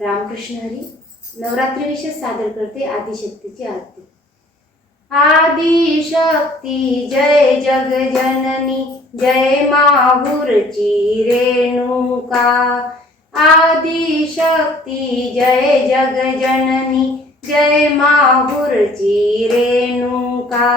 रामकृष्ण हरी नवरात्रीविषयी सादर करते आदिशक्तीची आरती. आदिशक्ती जय जग जननी जय माहुरची रेणुका आदिशक्ती जय जग जननी जय माहुरची रेणुका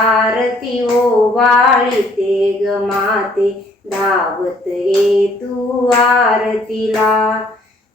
आरती ओवाळीते ग माते धावत ये तू आरतीला.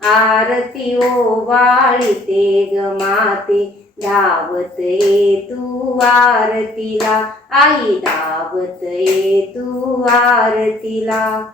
आरती ओवाळीते ग माते धावत ये तू आरतीला. आई धावत ये तू आरतीला.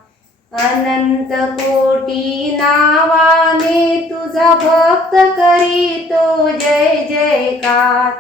अनंत कोटी नावाने तुझा भक्त करीतो. जय जयकार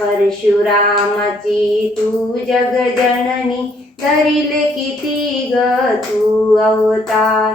परशुरामाची तू जगजननी धरिले किती ग तू अवतार.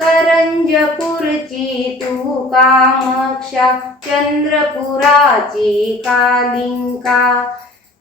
करंजपूरची तू कामक्षा चंद्रपुराची कालिंका.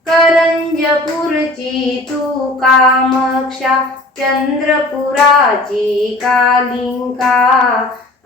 करंजपूरची तू कामक्षा चंद्रपुराची कालिंका.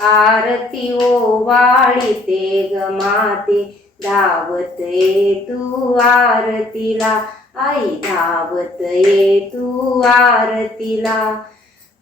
आरती ओवाळीते ग माते धावत ये तू आरतीला. आई धावत ये तू आरतीला.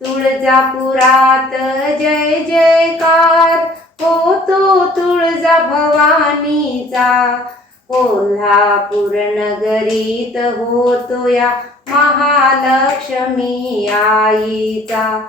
तुळजापुरात जय जयकार. होतो तुळजा भवानीचा. कोल्हापूर नगरीत होतो या महालक्ष्मी आईचा.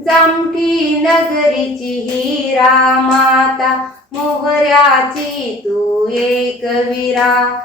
जामठी नगरीची हिरा माता मोहऱ्याची तू एक विरा.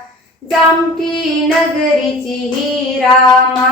जामठी नगरीची हिरा माता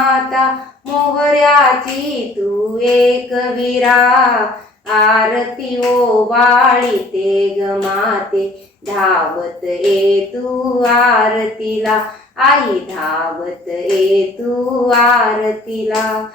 मोहऱ्याची तू एक विरा. आरती ओ ओवाळीते ग माते. धावत ये तू आरतीला. आई धावत ये तू आरतीला.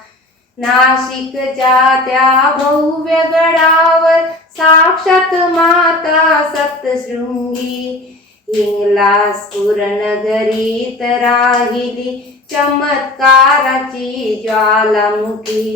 नाशिकच्या त्या भव्य गडावर साक्षात माता सप्तशृंगी. हिंगला नगरीत राहिली. चमत्काराची ज्वालामुखी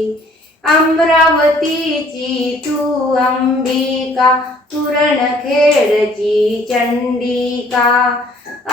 अमरावतीची तू अंबिका पुरणखेडची चंडिका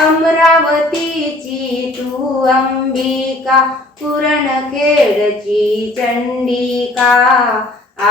अमरावतीची तू अंबिका पुरणखेडची चंडिका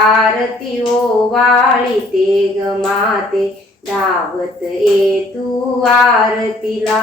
आरती ओवाळीते ग माते धावत ए तू आरतीला.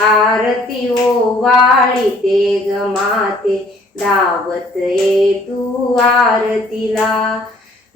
आरती हो ओवाळीते ग माते धावत ये तू आरतीला.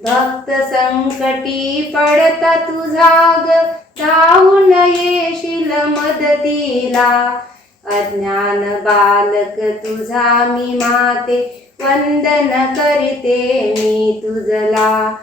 भक्त संकटी पडता तुझा ग धावून येशील मदतीला. अज्ञान बालक तुझा मी माते वंदन करीते मी तुझला.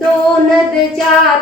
दोन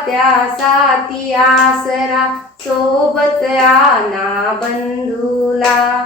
त्या साती आसरा सोबत आना बंधूला.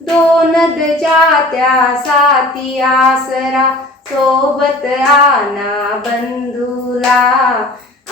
दोन त्या साती आसरा सोबत आना बंधूला.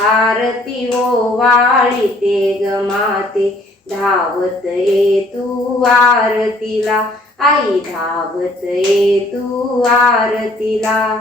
आरती ओवाळीते ते गमाते धावत ये तू आरतीला. आई धावत ये तू आरतीला.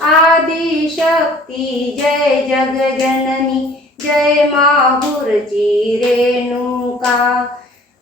आदिशक्ति जय जगजननी जय माहुरची रेणुका।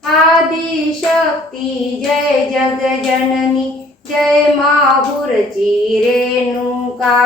आदिशक्ति जय जगजननी जय माहुरची रेणुका।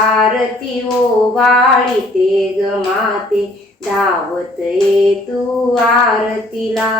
आरती ओवाळीते ग माते धावत ये तू आरतीला।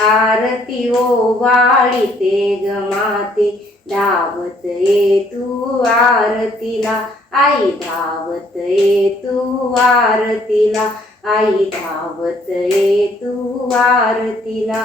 आरती हो ओवाळीते ग माते धावत ये तू आरतीला. आई धावत ये तू आरतीला आई धावत ये तू आरतीला.